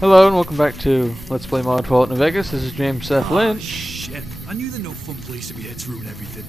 Hello and welcome back to Let's Play Mod Fallout New Vegas. This is James Seth Oh, Lynch, shit. I knew the no fun police would be here to ruin everything.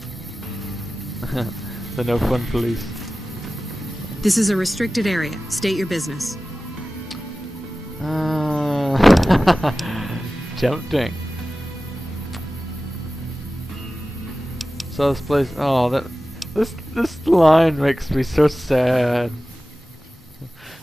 the No Fun Police. This is a restricted area. State your business. Uh, tempting. So this place, oh, that this this line makes me so sad.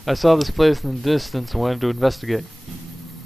I saw this place in the distance and wanted to investigate.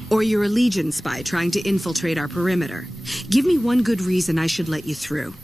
Or you're a Legion spy trying to infiltrate our perimeter. Give me one good reason I should let you through.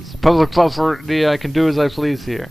It's public property. Uh, I can do as I please here.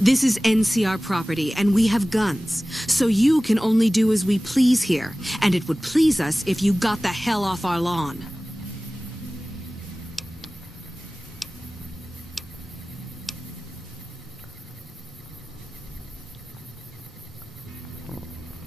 This is NCR property, and we have guns. So you can only do as we please here. And it would please us if you got the hell off our lawn.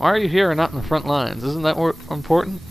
Why are you here and not in the front lines? Isn't that more important?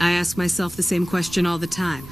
I ask myself the same question all the time.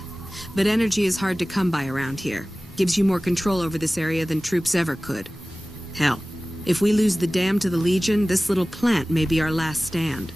But energy is hard to come by around here. Gives you more control over this area than troops ever could. Hell, if we lose the dam to the Legion, this little plant may be our last stand.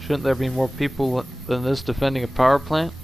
Shouldn't there be more people than this defending a power plant?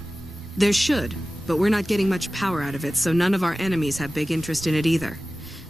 There should, but we're not getting much power out of it, so none of our enemies have big interest in it either.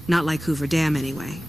Not like Hoover Dam, anyway.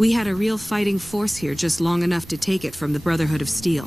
We had a real fighting force here just long enough to take it from the Brotherhood of Steel.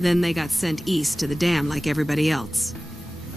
Then they got sent east to the dam like everybody else.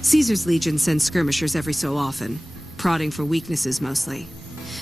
Caesar's Legion sends skirmishers every so often, prodding for weaknesses mostly.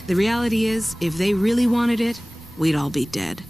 The reality is, if they really wanted it, we'd all be dead.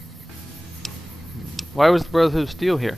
Why was the Brotherhood of Steel here?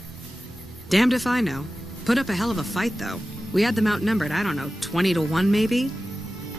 Damned if I know. Put up a hell of a fight, though. We had them outnumbered, I don't know, 20 to 1 maybe?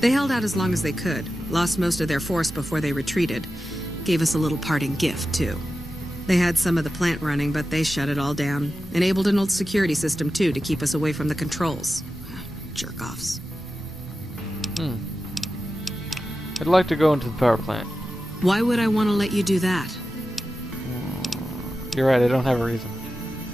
They held out as long as they could, lost most of their force before they retreated. Gave us a little parting gift, too. They had some of the plant running, but they shut it all down. Enabled an old security system, too, to keep us away from the controls. Jerk offs. Hmm. I'd like to go into the power plant. Why would I want to let you do that? You're right, I don't have a reason.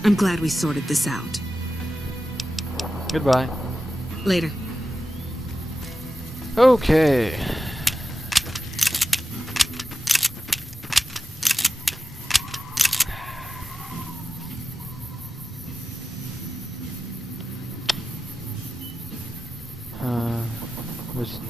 I'm glad we sorted this out. Goodbye. Later. Okay. Was-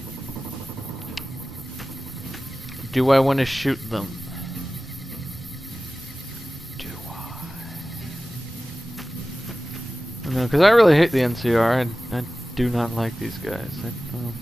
Do I want to shoot them? Do I? No, because I really hate the NCR. I, I do not like these guys. I, um,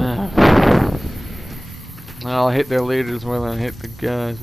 Ah. Well, I hate their leaders more than I hate the guys.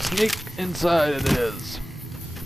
Sneak inside it is.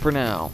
For now.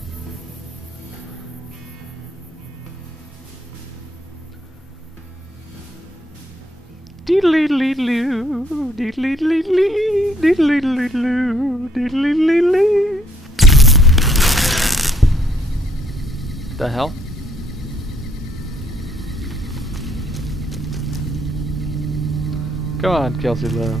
Come on, Kelsey Love.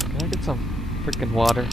Can I get some freaking water?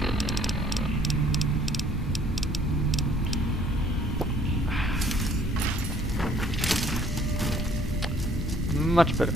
Much better.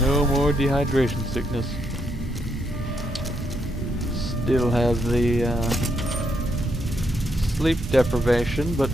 No more dehydration sickness. Still have the uh, sleep deprivation, but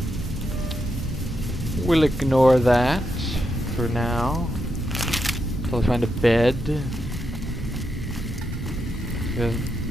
we'll ignore that for now. Until I find a bed. I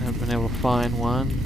haven't been able to find one.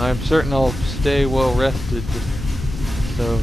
I'm certain I'll stay well rested so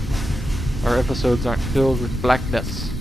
our episodes aren't filled with blackness.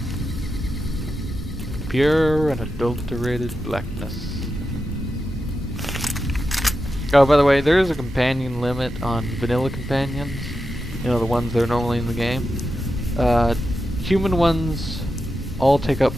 Pure and adulterated blackness. Oh, by the way, there is a companion limit on vanilla companions. You know, the ones that are normally in the game. Uh, human ones all take up,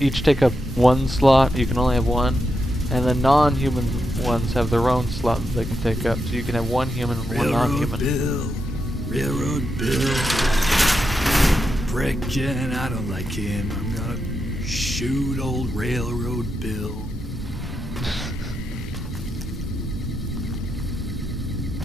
each take up one slot. You can only have one. And the non-human ones have their own slot that they can take up. So you can have one human and one non-human. Bill. Railroad Bill. Pray Frickin', I don't like him. I'm gonna shoot old Railroad Bill.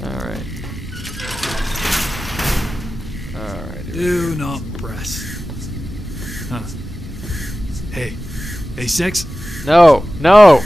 Alright. Alright. Do not press. Huh. Hey. Hey, Sex? No! No!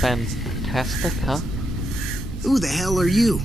Fantastic, huh? Who the hell are you?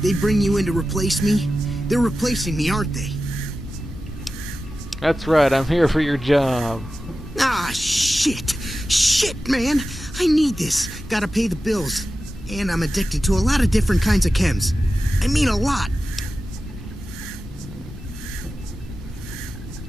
They bring you in to replace me? They're replacing me, aren't they? That's right, I'm here for your job. Ah, shit. Shit, man. I need this. Gotta pay the bills. And I'm addicted to a lot of different kinds of chems. I mean, a lot.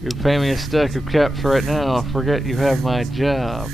You pay me a stack of caps right now, I forget you have my job.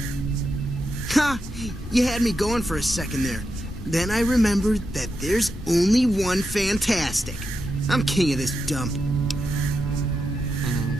Ha! You had me going for a second there. Then I remembered that there's only one fantastic. I'm king of this dump. Hmm.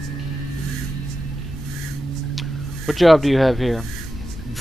What job do you have here?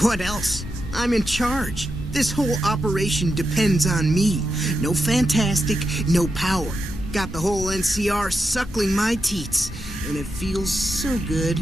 What else? I'm in charge. This whole operation depends on me. No fantastic, no power. Got the whole NCR suckling my teats, and it feels so good.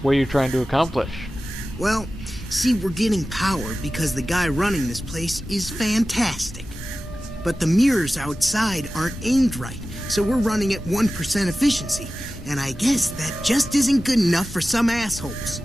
What are you trying to accomplish? Well, see, we're getting power because the guy running this place is fantastic. But the mirrors outside aren't aimed right, so we're running at 1% efficiency. And I guess that just isn't good enough for some assholes.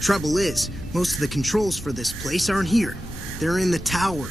Trouble is, most of the controls for this place aren't here. They're in the tower.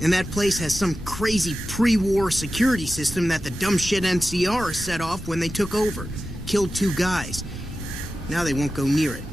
And that place has some crazy pre-war security system that the dumb shit NCR set off when they took over. Killed two guys. Now they won't go near it.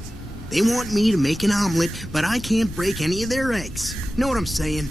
They want me to make an omelet, but I can't break any of their eggs. Know what I'm saying?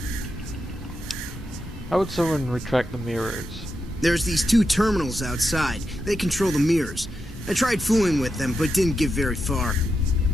How would someone retract the mirrors? There's these two terminals outside. They control the mirrors. I tried fooling with them, but didn't get very far.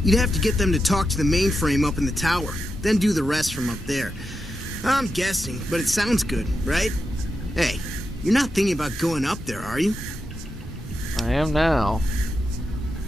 You'd have to get them to talk to the mainframe up in the tower, then do the rest from up there. I'm guessing, but it sounds good, right? Hey, you're not thinking about going up there, are you? I am now.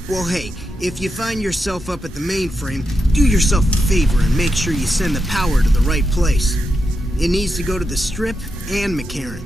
Well, hey, if you find yourself up at the mainframe, do yourself a favor and make sure you send the power to the right place. It needs to go to the Strip and McCarran.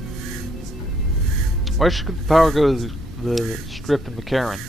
Why should the power go to the, strip and McCarran?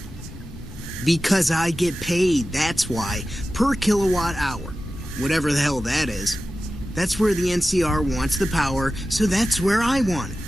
Because I get paid, that's why. Per kilowatt hour. Whatever the hell that is. That's where the NCR wants the power, so that's where I want it.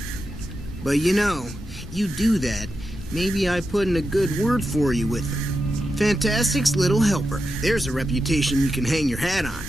But you know, you do that, maybe I put in a good word for you with them. Fantastic's little helper. There's a reputation you can hang your hat on.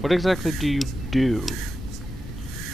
What exactly do you do?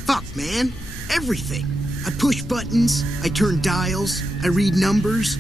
Fuck, man. Everything. I push buttons, I turn dials, I read numbers.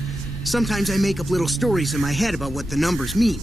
Sometimes I make up little stories in my head about what the numbers mean.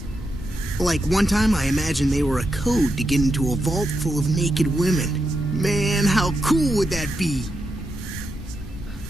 Like one time I imagined they were a code to get into a vault full of naked women. Man, how cool would that be?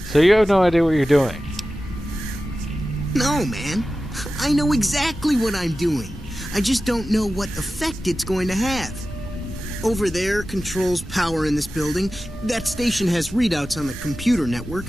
So you have no idea what you're doing. No, man. I know exactly what I'm doing. I just don't know what effect it's going to have. Over there controls power in this building. That station has readouts on the computer network.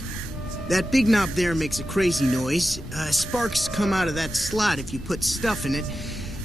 That big knob there makes a crazy noise. Uh, sparks come out of that slot if you put stuff in it.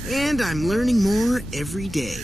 And I'm learning more every day.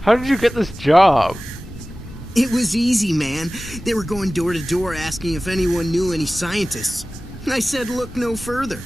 How did you get this job? It was easy, man. They were going door to door asking if anyone knew any scientists. I said, look no further.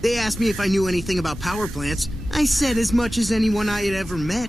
They asked me if I knew anything about power plants. I said as much as anyone I had ever met.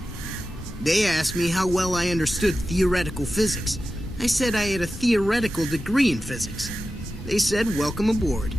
They asked me how well I understood theoretical physics. I said I had a theoretical degree in physics. They said, welcome aboard.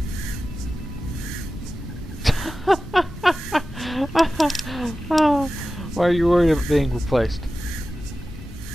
Why are you worried about being replaced?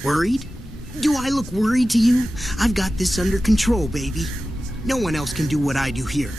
Worried? Do I look worried to you? I've got this under control, baby. No one else can do what I do here.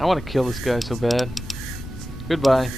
I want to kill this guy so bad. Goodbye.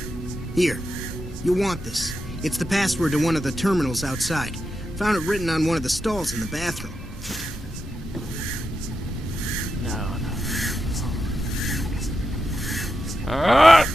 Here, you'll want this. It's the password to one of the terminals outside. Found it written on one of the stalls in the bathroom. No, no. Ah!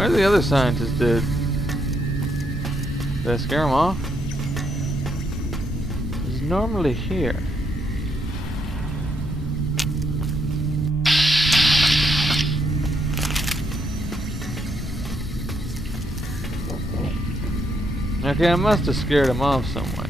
Where's the other scientist dude? Did I scare him off? He's normally here. Okay, I must have scared him off somewhere.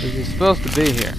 He's supposed to be here.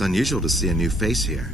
It's unusual to see a new face here.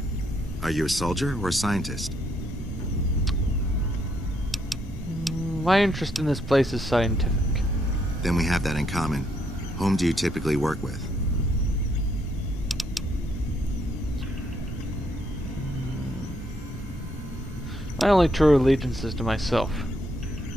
Are you a soldier or a scientist? My interest in this place is scientific. Then we have that in common. Whom do you typically work with? My only true allegiance is to myself.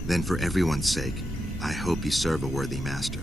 Then, for everyone's sake, I hope you serve a worthy master.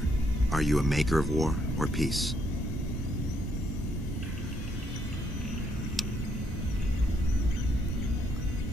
Are you a maker of war or peace?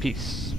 Peace.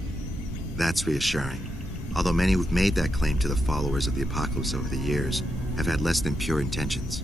That's reassuring. Although many who've made that claim to the followers of the Apocalypse over the years have had less than pure intentions.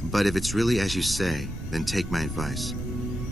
But if it's really as you say, then take my advice.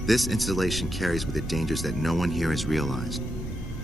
This installation carries with it dangers that no one here has realized.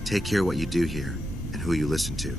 Take care what you do here and who you listen to.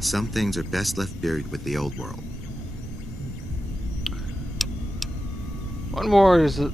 Some things are best left buried with the old world. One more is that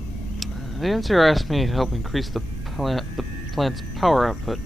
the NCR asked me to help increase the plant the plant's power output.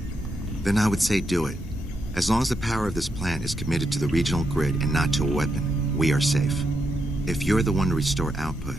Then I would say do it. As long as the power of this plant is committed to the regional grid and not to a weapon, we are safe. If you're the one to restore output,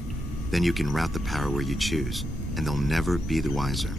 then you can route the power where you choose, and they'll never be the wiser.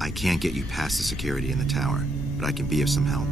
I can't get you past the security in the tower, but I can be of some help.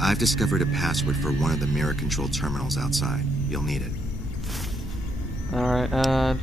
I've discovered a password for one of the mirror control terminals outside. You'll need it. Alright, uh.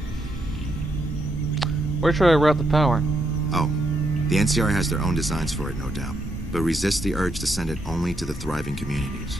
Where should I route the power? Oh, the NCR has their own designs for it, no doubt, but resist the urge to send it only to the thriving communities.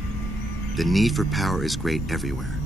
The need for power is great everywhere.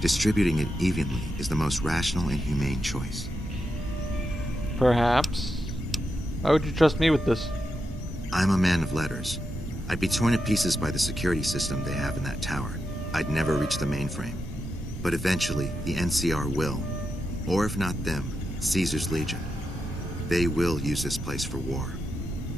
Distributing it evenly is the most rational and humane choice. Perhaps. Why would you trust me with this? I'm a man of letters. I'd be torn to pieces by the security system they have in that tower. I'd never reach the mainframe. But eventually, the NCR will. Or if not them, Caesar's Legion. They will use this place for war.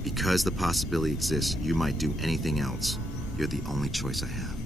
Because the possibility exists you might do anything else, you're the only choice I have.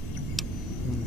Hmm.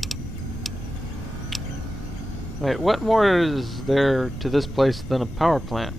Wait, what more is there to this place than a power plant?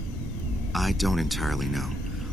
I don't entirely know.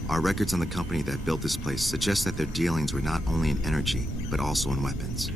Our records on the company that built this place suggest that their dealings were not only in energy, but also in weapons.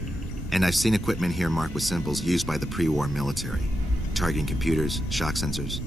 And I've seen equipment here marked with symbols used by the pre-war military, targeting computers, shock sensors.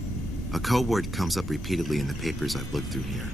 A code word comes up repeatedly in the papers I've looked through here.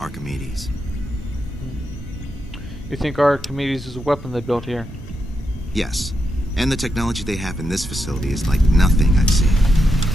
Archimedes. Hmm. You think Archimedes is a weapon they built here? Yes. And the technology they have in this facility is like nothing I've seen.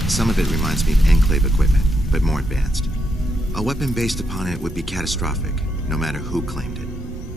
Some of it reminds me of Enclave equipment, but more advanced. A weapon based upon it would be catastrophic, no matter who claimed it.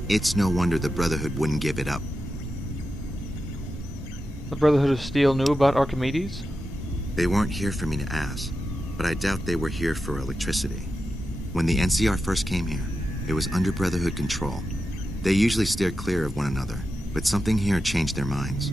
It's no wonder the Brotherhood wouldn't give it up. The Brotherhood of Steel knew about Archimedes? They weren't here for me to ask, but I doubt they were here for electricity. When the NCR first came here, it was under Brotherhood control. They usually steered clear of one another, but something here changed their minds.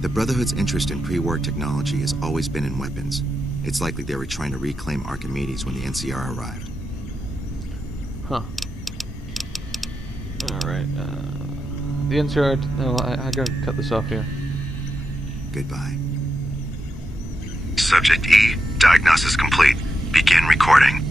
The Brotherhood's interest in pre-war technology has always been in weapons. It's likely they were trying to reclaim Archimedes when the NCR arrived. Huh. Alright, uh. The NCR. No, I, I gotta cut this off here. Goodbye. Subject E, diagnosis complete. Begin recording.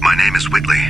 My name is Whitley.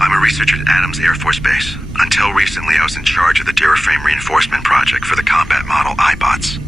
I'm a researcher at Adams Air Force Base. Until recently, I was in charge of the Duraframe reinforcement project for the combat model iBots.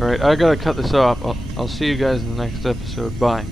Alright, I gotta cut this off. I'll, I'll see you guys in the next episode. Bye.